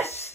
Yes!